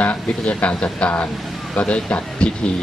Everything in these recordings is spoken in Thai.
ณะวิทยาการจัดการ ก็ได้จัดพิธี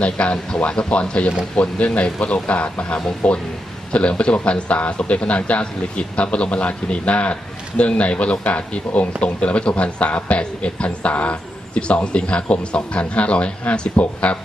ในการถวายพระพรชัยมงคลเนื่องในวโรกาสมหามงคล เฉลิมพระชนมพรรษาสมเด็จพระนางเจ้าสิริกิติ์พระบรมราชินีนาถเนื่องในวโรกาสที่พระองค์ทรงเฉลิมพระชนมพรรษา 81 พรรษา 12 สิงหาคม 2556 ครับ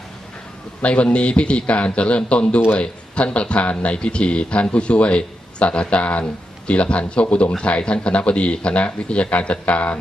ในวันนี้พิธีการจะเริ่มต้นด้วยท่านประธานในพิธี ท่านผู้ช่วยศาสตราจารย์จีรพันธ์โชคอุดมชัยท่านคณะบดีคณะวิทยาการจัดการ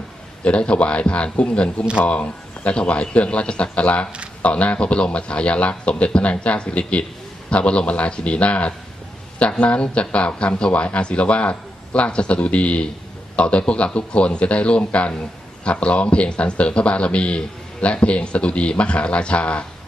จะได้ถวายผ่านพุ่มเงินพุ่มทอง และถวายเครื่องราชสักการะต่อหน้าพระบรมฉายาลักษณ์สมเด็จพระนางเจ้าสิริกิติ์พระบรมราชินีนาถจากนั้นจะกล่าวคำถวายอาศิรวาสราชสดุดี ต่อโดยพวกเราทุกคนจะได้ร่วมกันขับร้องเพลงสรรเสริญพระบารมี และเพลงสดุดีมหาราชา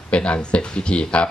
เป็นอันเสร็จพิธีครับ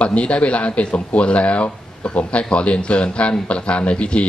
บัดนี้ได้เวลาอันเป็นสมควรแล้วกับผมแค่ขอเรียนเชิญท่านประธานในพิธี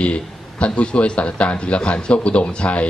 ท่านผู้ช่วยศาสตราจารย์ธีรพันธ์โชคอุดมชัย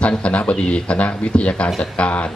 ท่านคณะบดีคณะวิทยาการจัดการ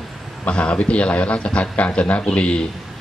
มหาวิทยาลัยราชภัฏกาญจนบุรี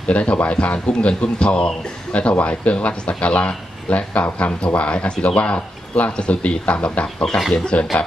จะได้ถวายพานพุ่มเงินพุ่มทอง และถวายเครื่องราชสักการะ และกล่าวคำถวายอาศิรวาสราชสุตีตามลำดับขอกราบเรียนเชิญครับ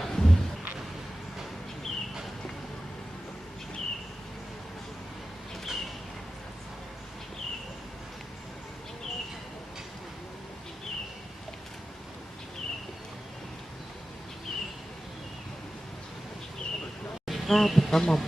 ข้าพกระหม่อม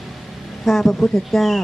ข้าพระพุทธเจ้า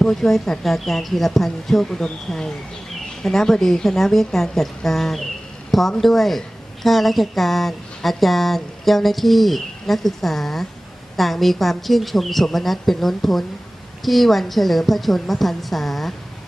ผู้ช่วยศาสตราจารย์ธีรพันธ์โชคอุดมชัย คณะบดีคณะวิทยาการจัดการ พร้อมด้วยข้าราชการ อาจารย์ เจ้าหน้าที่ นักศึกษา ต่างมีความชื่นชมสมนัตเป็นล้นพ้น ที่วันเฉลิมพระชนมพรรษา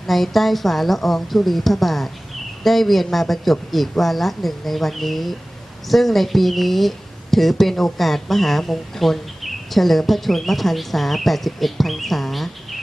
ในใต้ฝาละอองธุลีพระบาท ได้เวียนมาบรรจบอีกวาระหนึ่งในวันนี้ ซึ่งในปีนี้ถือเป็นโอกาสมหามงคล เฉลิมพระชนมพรรษา 81พรรษา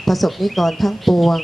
ประสบนิกรทั้งปวง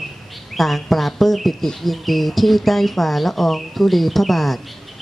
ต่างปราบปลื้มปิติยินดีที่ใต้ฝ่าละอองธุลีพระบาท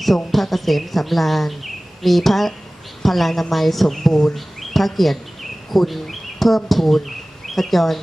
ทรงพระเกษมสำราญ มีพระพลานามัยสมบูรณ์ พระเกียรติคุณเพิ่มพูนขจร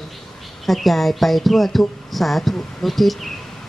กระจายไปทั่วทุกสาธุนุทิศ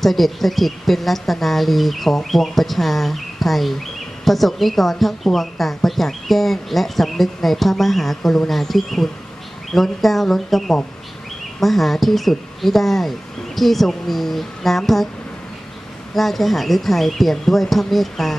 เสด็จสถิตเป็นรัตนาลีของปวงประชาไทย ประสบนิกรทั้งปวงต่างประจักษ์แจ้ง และสำนึกในพระมหากรุณาธิคุณ ล้นเกล้าล้นกระหม่อมมหาที่สุดไม่ได้ ที่ทรงมีน้ำพระราชหฤทัยเปี่ยมด้วยพระเมตตา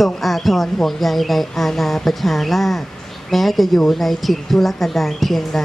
ทรงอาทรห่วงใยในอาณาประชาราษฎร์แม้จะอยู่ในถิ่นทุรกันดารเพียงใด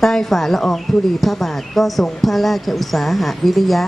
ใต้ฝ่าละอองธุลีพระบาทก็ทรงพระราชอุตสาหะวิริยะ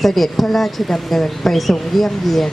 เสด็จพระราชดำเนินไปทรงเยี่ยมเยียน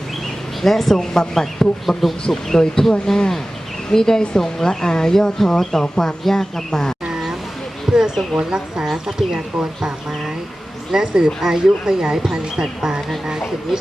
และทรงบำบัดทุกข์บำรุงสุขโดยทั่วหน้ามิได้ทรงละอาย่อท้อต่อความยากลำบากน้ำเพื่อสงวนรักษาทรัพยากรป่าไม้ และสืบอายุขยายพันธุ์สัตว์ป่านานาชนิด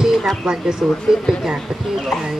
ที่นับวันจะสูญสิ้นไปจากประเทศไทย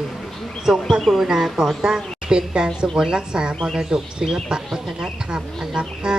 ทรงพระกรุณาก่อตั้งเป็นการสงวนรักษามรดกศิลปะวัฒนธรรมอันล้ำค่า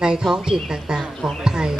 ในท้องถิ่นต่างๆของไทย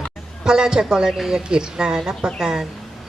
พระราชกรณียกิจนานับประการ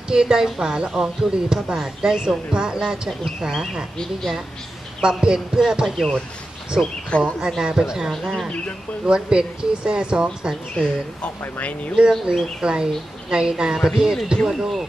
ที่ได้ฝ่าละอองธุลีพระบาทได้ทรงพระราชอุตสาหะวิริยะบำเพ็ญเพื่อประโยชน์สุขของอาณาประชาราล้วนเป็นที่แท้ซ้องสรรเสริญออกไปไหมนิ้วเรื่องลือไกลในนาประเทศทั่วโลก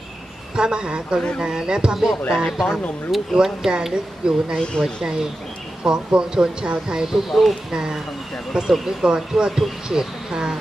พระมหากรุณาและพระเมตตาธรป้อรนมนมลูกล้วนจารึกอยู่ในหัวใจของปวงชนชาวไทยทุกรูปนามประสบนิกรทั่วทุกเขตทาง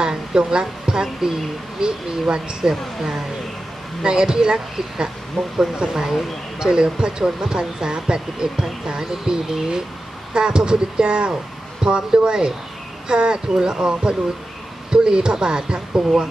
ต่างจงรักภักดีมิมีวันเสื่อมคลาย ในอภิรักษ์กิจมงคลสมัย เฉลิมพระชนมพรรษา 81 พรรษาในปีนี้ ข้าพระพุทธเจ้า พร้อมด้วยข้าทูลละอองพระรุทุลีพระบาททั้งปวง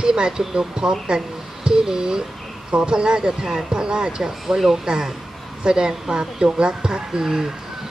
ที่มาชุมนุมพร้อมกันที่นี้ขอพระราชทานพระราชวโรกาส แสดงความจงรักภักดี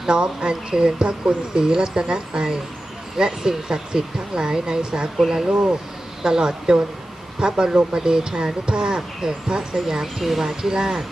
น้อมอัญเชิญพระคุณศรีรัตนตรและสิ่งศักดิ์สิทธิ์ทั้งหลายในสากลโลก ตลอดจน พระบรมเดชานุภาพ แห่งพระสยามเทวาธิราช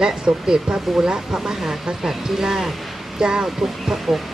และสมเด็จพระบูรพระมหากษัตริย์ที่ราช เจ้าทุกพระองค์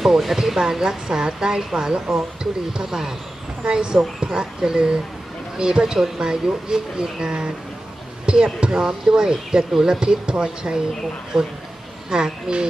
โปรดอภิบาลรักษาใต้ฝ่าละอองธุลีพระบาท ให้ทรงพระเจริญ มีพระชนมายุยิ่งยืนนาน เพียบพร้อมด้วยจตุรพิษพรชัยมงคล หากมี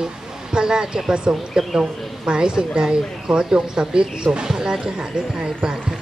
พระราชประสงค์จำนงหมายสิ่งใด ขอจงสำลิดสมพระราชหฤทัยปรารถ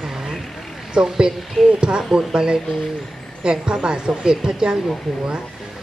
นา ทรงเป็นผู้พระบุญบารมี แห่งพระบาทสมเด็จพระเจ้าอยู่หัว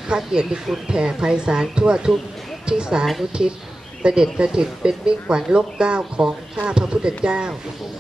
พระเกียรติคุณแผ่ไพศาลทั่วทุกทิศานุทิศเสด็จสถิตเป็นมิ่งขวัญล่มเก้าของข้าพระพุทธเจ้า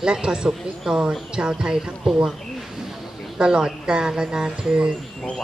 และประสบนิกรชาวไทยทั้งปวง ตลอดกาลนานเทิน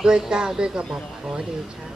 ด้วยเก้าวด้วยกระหม่อมขอเดชะ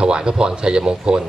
ถวายพระพรชัยมงคล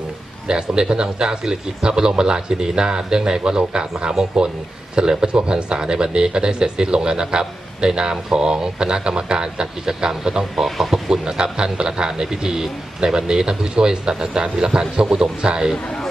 แด่สมเด็จพระนางเจ้าสิริกิติ์พระบรมราชินีนาถเนื่องในวโรกาสมหามงคล เฉลิมพระชวมพรรษาในวันนี้ก็ได้เสร็จสิ้นลงแล้วนะครับ ในนามของคณะกรรมการจัดกิจกรรมก็ต้องขอขอบพระคุณนะครับ ท่านประธานในพิธี ในวันนี้ท่านผู้ช่วยศาสตราจารย์ธีรพันธ์โชคอุดมชัย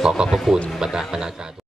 ขอขอบพระคุณบรรดาคณาจารย์